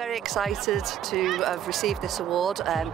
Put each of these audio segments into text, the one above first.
very excited to have received this award. Um,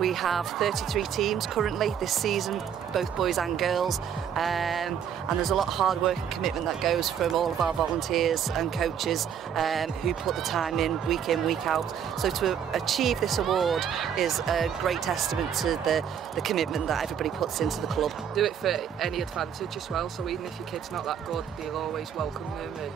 we have 33 teams currently this season, both boys and girls, um, and there's a lot of hard work and commitment that goes from all of our volunteers and coaches um, who put the time in week in, week out. So to achieve this award is a great testament to the, the commitment that everybody puts into the club. Do it for any advantage as well, so even if your kid's not that good, they'll always welcome them and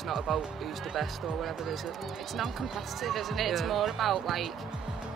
it's not about who's the best or whatever, is it? It's non-competitive, isn't it? Yeah. It's more about like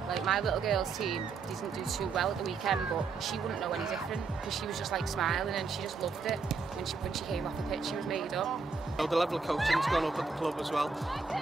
like my little girl's team didn't do too well at the weekend, but she wouldn't know any different because she was just like smiling and she just loved it. When she when she came off the pitch, she was made up. You know, the level of coaching's gone up at the club as well.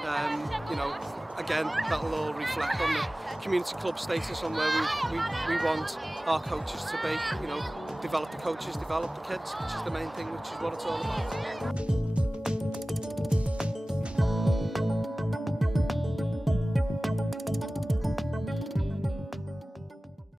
Um, you know, again, that'll all reflect on the community club status on where we, we, we want our coaches to be. You know, develop the coaches, develop the kids, which is the main thing, which is what it's all about.